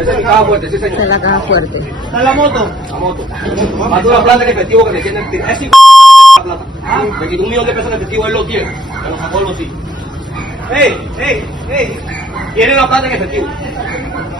Esa es la caja fuerte, sí señor. Esa es la caja fuerte. ¿Está la moto? La moto. Más una plata en efectivo que me tiene el Es igual la plata. Me quitó un millón de pesos en efectivo, él lo tiene. Me lo sacó el bolsillo. ¡Ey! ¡Ey! ¡Ey! Tiene la plata en efectivo.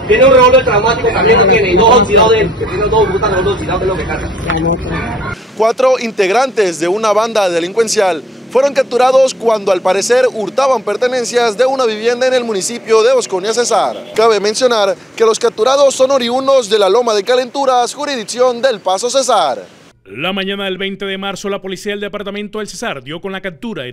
Tiene un revólver traumático, también lo tiene. Y dos oxidados de él. Que tiene dos brutas revólver oxidados, que es lo que carga. La. Cuatro integrantes de una banda delincuencial fueron capturados cuando al parecer hurtaban pertenencias de una vivienda en el municipio de Osconia Cesar. Cabe mencionar que los capturados son oriundos de la Loma de Calenturas, jurisdicción del Paso Cesar. La mañana del 20 de marzo, la policía del departamento del Cesar dio con la captura de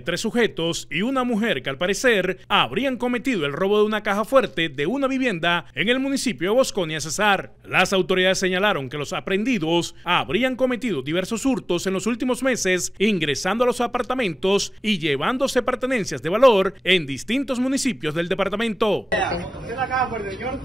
tres sujetos y una mujer que al parecer habrían cometido el robo de una caja fuerte de una vivienda en el municipio de Bosconia, Cesar. Las autoridades señalaron que los aprendidos habrían cometido diversos hurtos en los últimos meses, ingresando a los apartamentos y llevándose pertenencias de valor en distintos municipios del departamento. ¿Esta es la caja fuerte, señor?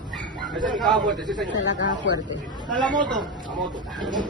Esa es la caja fuerte, sí señor. Esa es la caja fuerte. ¿Está la moto? La moto.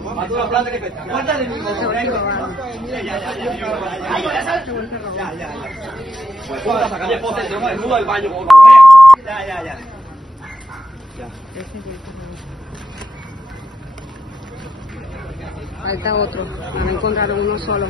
Más una plata en efectivo. Mi. Ya, ya, ya, ya, ya, ya, ya, ya. Pues puta, sacarle posesión al mudo del baño. como Ya, ya, ya. Ahí está otro. No encontraron uno solo.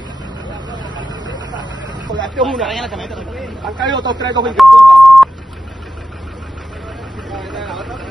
Esto es una. Han caído otros tres con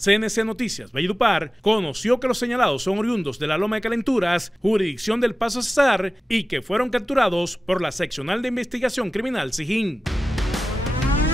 CNC Noticias, Valledupar, conoció que los señalados son oriundos de la Loma de Calenturas, jurisdicción del Paso Cesar, y que fueron capturados por la Seccional de Investigación Criminal Sijín.